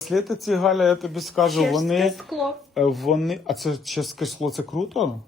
Сліти ці Галя, я тобі скажу, Чешське вони, скло. е, вони. А це чеське скло, це круто?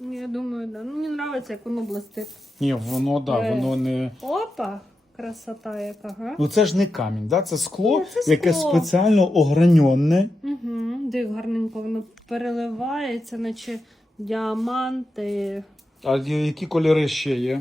Ну, Я думаю, да. Ну, мені подобається, як воно блистить. Ні, воно да, Е. воно не. Опа! Красота яка, га? Ну це ж не камінь, да? це скло, Ні, це яке скло. спеціально ограньонне. Угу. Див гарненько воно переливається, наче діаманти. А які кольори ще є?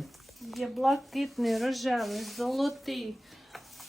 Є блакитний, рожевий, золотий,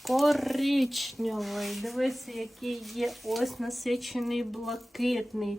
коричневий. Дивися, який є ось насичений блакитний.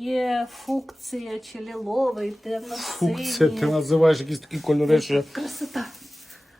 Є фукція чи ліловий, темно-синій. Фукція, ти називаєш якісь такі кольори, що Красота.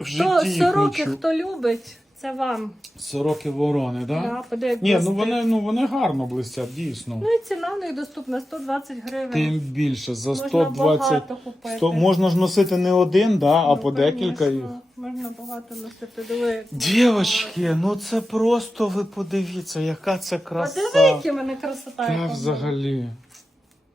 в Хто житті їх сороки, чув. хто любить, це вам. Сороки ворони, да? Да, Ні, ну вони, ну вони гарно блистять, дійсно. Ну і ціна в них доступна 120 гривень. Тим більше, за Можна 120. багато купити. 100, можна ж носити не один, да, а Ну, по декілька. конечно, Можна багато носити. Диви. як Дівочки, ну це просто ви подивіться, яка це краса. Подиви, які мене красота. Та яка взагалі.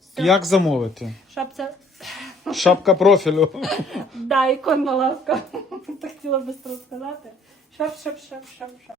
Все. Як замовити? Шапця. Шапка профілю. Да, іконна лавка. Так хотіла швидко сказати. Шап, шап, шап, шап, шап.